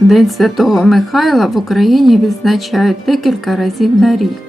День Святого Михайла в Україні відзначають декілька разів на рік.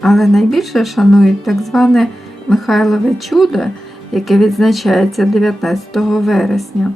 Але найбільше шанують так зване Михайлове чудо, яке відзначається 19 вересня,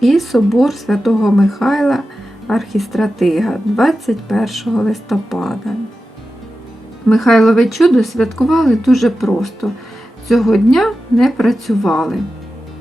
і Собор Святого Михайла Архістратига 21 листопада. Михайлове чудо святкували дуже просто. Цього дня не працювали.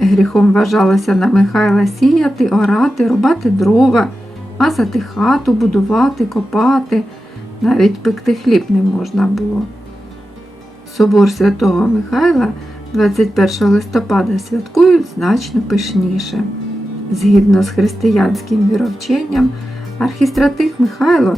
Гріхом вважалося на Михайла сіяти, орати, рубати дрова, мазати хату, будувати, копати, навіть пекти хліб не можна було. Собор Святого Михайла 21 листопада святкують значно пишніше. Згідно з християнським віровченням, архістратих Михайло,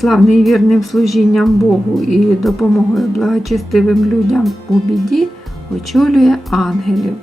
славний вірним служінням Богу і допомогою благочестивим людям у біді, очолює ангелів.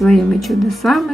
Своїми чудесами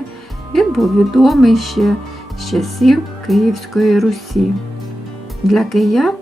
він був відомий ще з часів Київської Русі. Для киян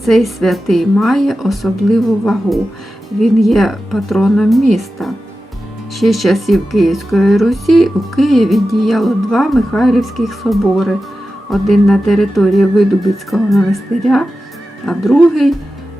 цей святий має особливу вагу. Він є патроном міста. Ще з часів Київської Русі у Києві діяло два Михайлівських собори, один на території Видубицького монастиря, а другий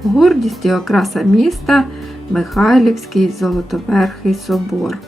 гордість і окраса міста Михайлівський Золотоверхий собор.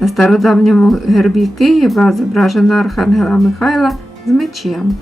На стародавньому гербі Києва зображено архангела Михайла з мечем.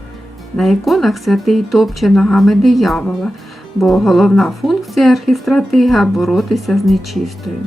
На іконах святий топче ногами диявола, бо головна функція архістратига боротися з нечистою.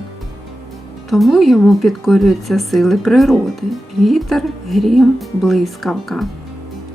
Тому йому підкорюються сили природи вітер, грім, блискавка.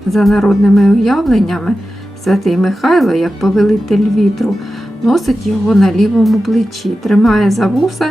За народними уявленнями, святий Михайло, як повелитель вітру, носить його на лівому плечі, тримає за вуса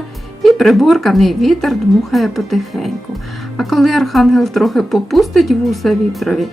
приборканий вітер дмухає потихеньку. А коли архангел трохи попустить вуса вітрові,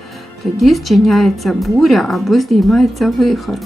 тоді зчиняється буря або здіймається вихор,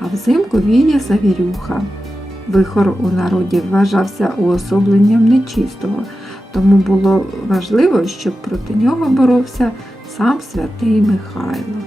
а взимку віє завірюха. Вихор у народі вважався уособленням нечистого, тому було важливо, щоб проти нього боровся сам святий Михайло.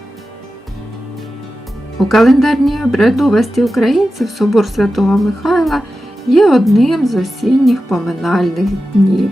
У календарній обрядовості українців собор святого Михайла є одним з осінніх поминальних днів.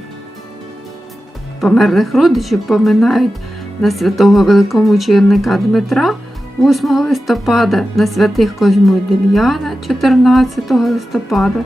Померлих родичів поминають на святого великомученика Дмитра 8 листопада, на святих Козьму і Дем'яна 14 листопада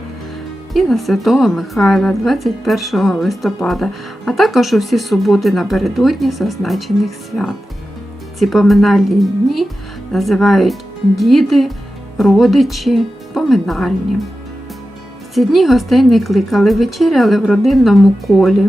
і на святого Михайла 21 листопада, а також у всі суботи напередодні зазначених свят. Ці поминальні дні називають діди, родичі, поминальні. Ці дні гостей не кликали, вечеряли в родинному колі,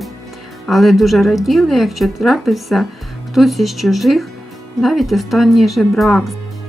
але дуже раділи, якщо трапився хтось із чужих, навіть останній жебрак.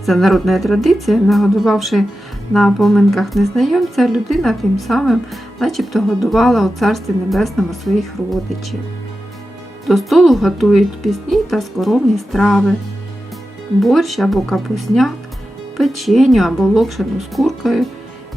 За народною традицією, нагодувавши на поминках незнайомця, людина тим самим начебто годувала у Царстві Небесному своїх родичів. До столу готують пісні та скоромні страви, борщ або капусняк, печеню або локшину з куркою,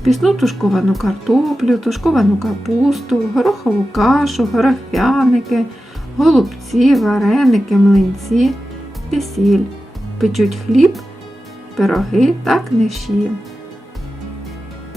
пісну тушковану картоплю, тушковану капусту, горохову кашу, горохвяники, голубці, вареники, млинці і сіль, печуть хліб, пироги та книжі.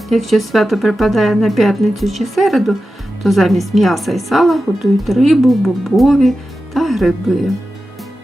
Якщо свято припадає на п'ятницю чи середу, то замість м'яса і сала готують рибу, бобові та гриби.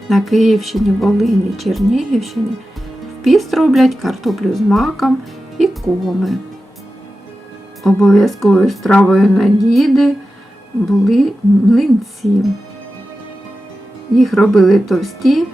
На Київщині, Волині, Чернігівщині в піст роблять картоплю з маком і коми. Обов'язковою стравою на діди були млинці. Їх робили товсті,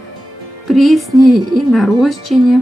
прісні і нарощені.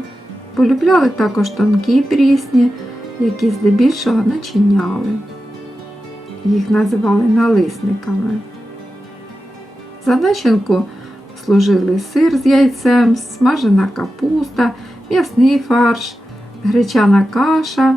Полюбляли також тонкі прісні, які здебільшого начиняли. Їх називали налисниками. За начинку служили сир з яйцем, смажена капуста, м'ясний фарш, гречана каша,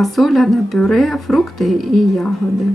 фасоляне пюре, фрукти і ягоди.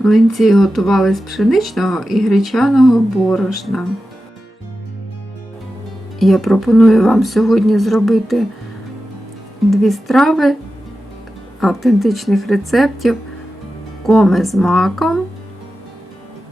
Млинці готували з пшеничного і гречаного борошна. Я пропоную вам сьогодні зробити дві страви автентичних рецептів коми з маком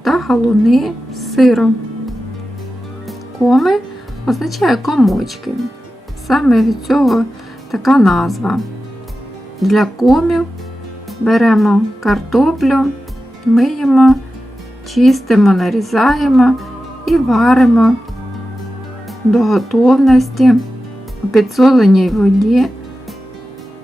та галуни з сиром. Коми означає комочки. Саме від цього така назва. Для комів беремо картоплю, миємо, чистимо, нарізаємо і варимо до готовності у підсоленій воді.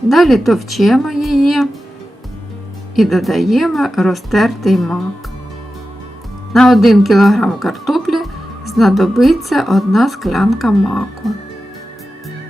Далі товчемо її і додаємо розтертий мак. На 1 кг картоплі знадобиться 1 склянка маку.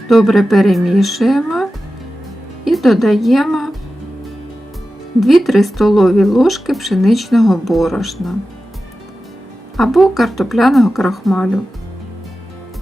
Добре перемішуємо додаємо 2-3 столові ложки пшеничного борошна або картопляного крахмалю.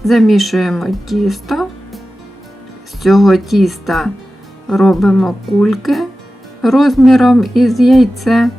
Замішуємо тісто. З цього тіста робимо кульки розміром із яйце.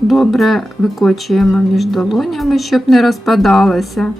Добре викочуємо між долонями, щоб не розпадалося.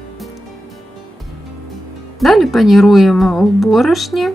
Далі паніруємо у борошні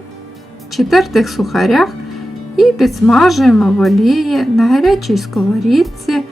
чи тертих сухарях і підсмажуємо в олії на гарячій сковорідці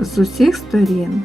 з усіх сторін.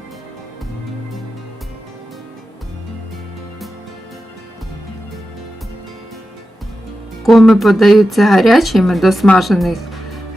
Коми подаються гарячими до смажених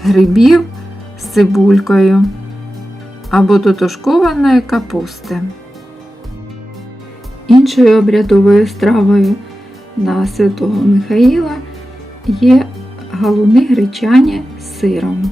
грибів з цибулькою або до тушкованої капусти. Іншою обрядовою стравою на святого Михаїла є галуни гречані з сиром.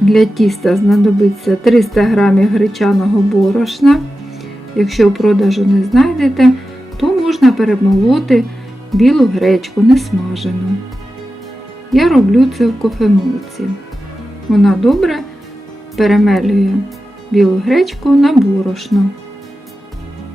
Для тіста знадобиться 300 г гречаного борошна. Якщо в продажу не знайдете, то можна перемолоти білу гречку несмажену. Я роблю це в кофемолці. Вона добре перемелює білу гречку на борошно.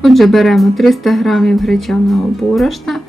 Отже, беремо 300 г гречаного борошна,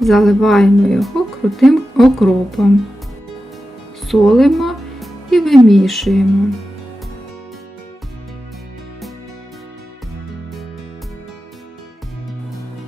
заливаємо його крутим окропом, солимо і вимішуємо.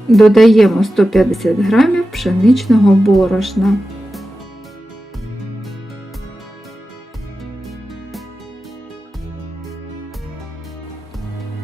Додаємо 150 г пшеничного борошна.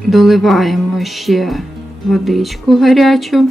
Доливаємо ще водичку гарячу,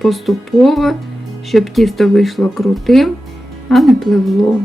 поступово, щоб тісто вийшло крутим, а не пливло.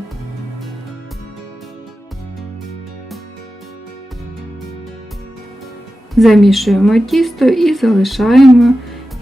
Замішуємо тісто і залишаємо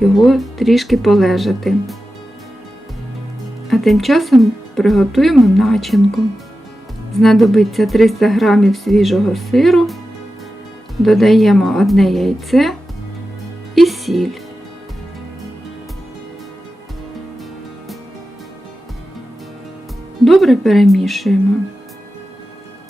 його трішки полежати. А тим часом приготуємо начинку. Знадобиться 300 г свіжого сиру, додаємо одне яйце і сіль. Добре перемішуємо.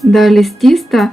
Далі з тіста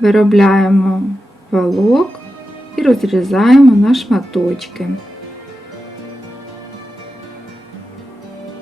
виробляємо валок і розрізаємо на шматочки.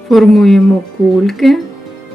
Формуємо кульки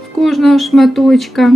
з кожного шматочка,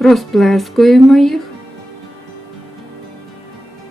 розплескуємо їх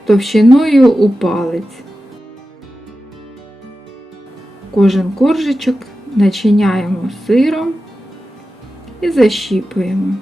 товщиною у палець. Кожен коржичок начиняємо сиром і защіпуємо.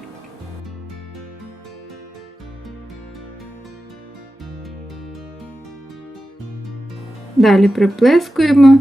Далі приплескуємо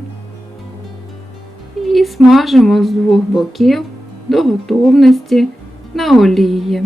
і смажимо з двох боків до готовності на олії.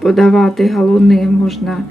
Подавати галуни можна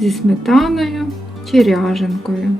зі сметаною чи ряженкою.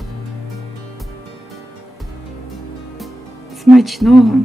Смачного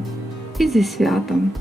і зі святом!